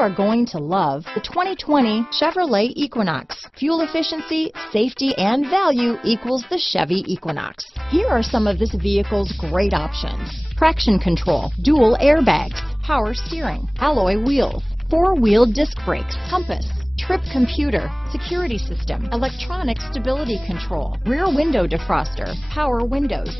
are going to love the 2020 Chevrolet Equinox. Fuel efficiency, safety, and value equals the Chevy Equinox. Here are some of this vehicle's great options. Traction control, dual airbags, power steering, alloy wheels, four-wheel disc brakes, compass, trip computer, security system, electronic stability control, rear window defroster, power windows,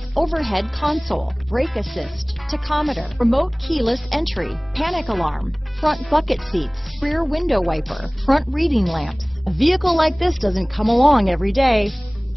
overhead console, brake assist, tachometer, remote keyless entry, panic alarm, front bucket seats, rear window wiper, front reading lamps. A vehicle like this doesn't come along every day.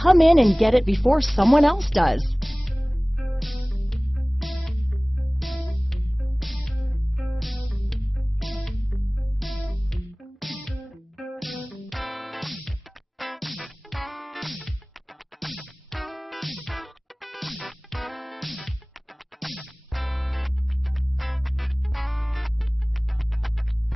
Come in and get it before someone else does.